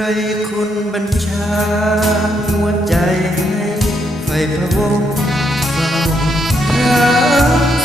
ใครคุณบัญชา หัวใจให้ไฟพระวงเฝ้าพระ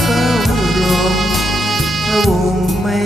เฝ้าลงพระวงไม่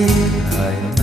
หายไป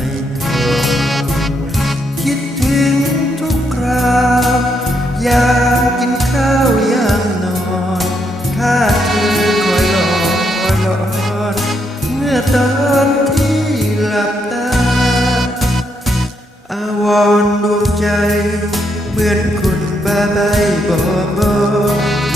มือนคนบ้าใบบอบอ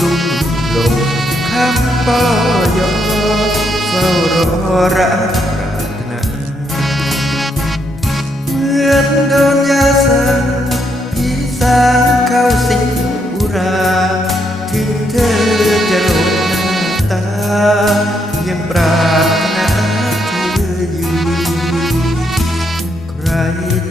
ลุ่มหลงคำปอยอเฝ้ารอรัก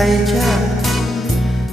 จฉัน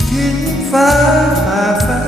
ถึงฟ้าผ่าฟั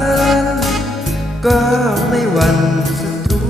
นก็ไม่หวั่นศัตรู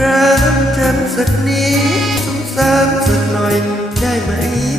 รักฉันสักนิดสงสารสักหน่อยได้ไหม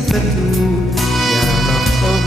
ประตูอย่าหลอกต้ม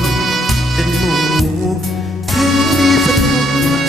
เป็นหมูถึงมีศัตรู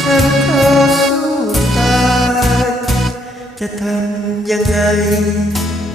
ฉันขอสู้ตายจะทำยังไง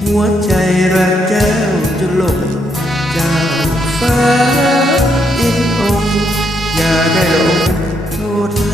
หัวใจรักเจ้า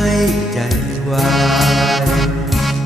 ให้ใจวาย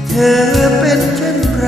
เธอเป็นเช่นไร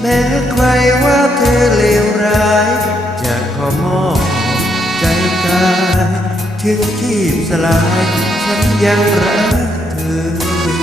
แม้ใครว่าเธอเลวร้าย จะขอมอบใจกายถึงที่สลาย ฉันยังรักเธอ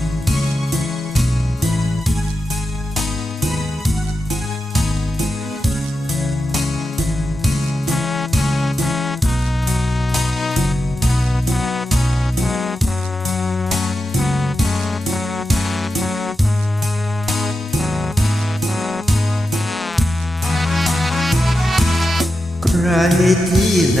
ที่ไหน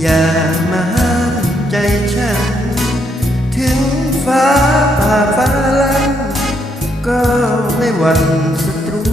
อย่ามาห้ามใจฉัน ถึงฟ้าป่าฟ้าลันก็ไม่หวั่นศัตรู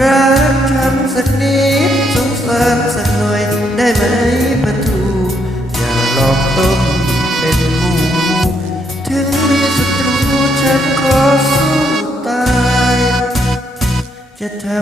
รักทำสักนิดสงสารสักหน่อย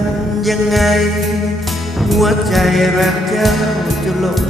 ำยังไง หัวใจรักเจ้าจะหลง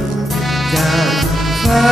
จากฟ้า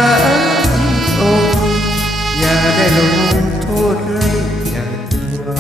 องอย่าได้ลงโทษให้อย่างตัว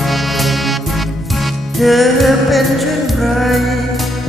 เธอเป็นเช่นไร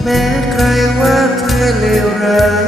แม้ใครว่าเธอเลวร้าย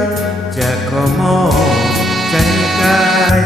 จะขอมอบใจกาย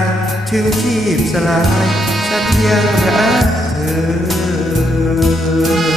ถึงที่สลายฉันยังรักเธอ